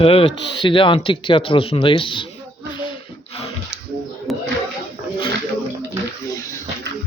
Evet, Side Antik Tiyatrosu'ndayız.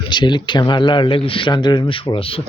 Çelik kemerlerle güçlendirilmiş burası.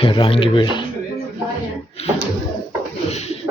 Herhangi bir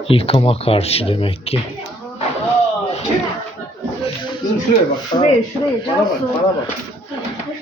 yıkama karşı demek ki.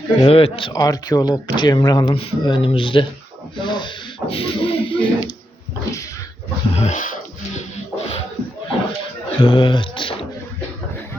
Evet, arkeolog Cemre Hanım önümüzde. Evet.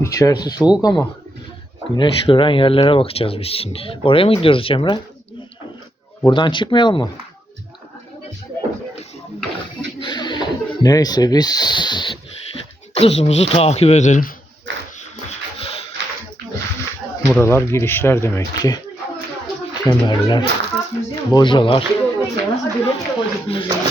İçerisi soğuk ama güneş gören yerlere bakacağız biz şimdi. Oraya mı gidiyoruz Cemre? Buradan çıkmayalım mı? Neyse biz kızımızı takip edelim. Buralar girişler demek ki. Kemerler, bocalar.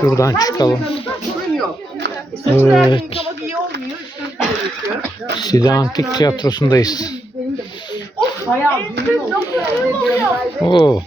Şu- Şuradan çıkalım. Evet. Side Antik Tiyatrosu'ndayız. Oo.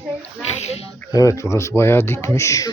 Evet burası bayağı dikmiş.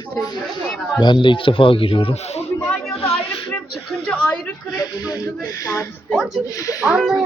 Ben de ilk defa giriyorum.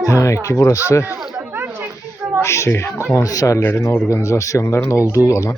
Demek ki burası işte konserlerin, organizasyonların olduğu alan.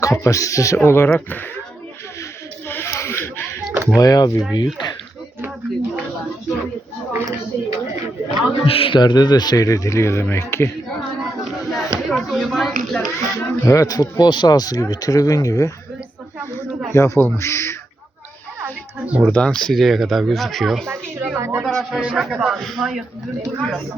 Kapasitesi olarak bayağı bir büyük. Üstlerde de seyrediliyor demek ki. Evet futbol sahası gibi, tribün gibi yapılmış. Buradan Side'ye kadar gözüküyor.